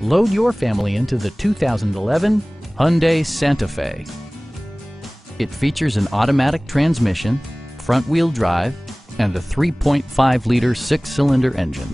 Load your family into the 2011 Hyundai Santa Fe. It features an automatic transmission, front-wheel drive, and a 3.5-liter six-cylinder engine.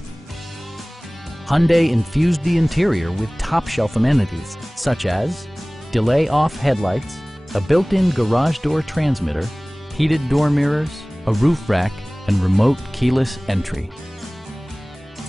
Hyundai infused the interior with top-shelf amenities such as delay-off headlights, a built-in garage door transmitter, heated door mirrors, a roof rack, and remote keyless entry.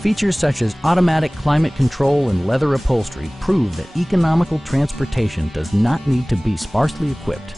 Features such as automatic climate control and leather upholstery prove that economical transportation does not need to be sparsely equipped.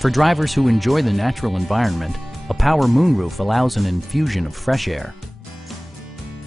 For drivers who enjoy the natural environment, a power moonroof allows an infusion of fresh air.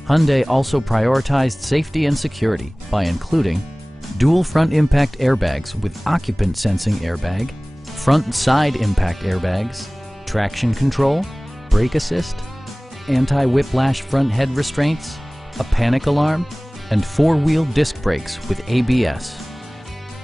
Hyundai also prioritized safety and security by including dual front impact airbags with occupant sensing airbag, front side impact airbags, traction control, brake assist, anti-whiplash front head restraints, a panic alarm, and four-wheel disc brakes with ABS.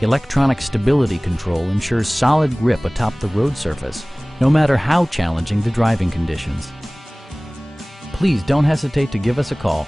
Electronic stability control ensures solid grip atop the road surface, no matter how challenging the driving conditions. Please don't hesitate to give us a call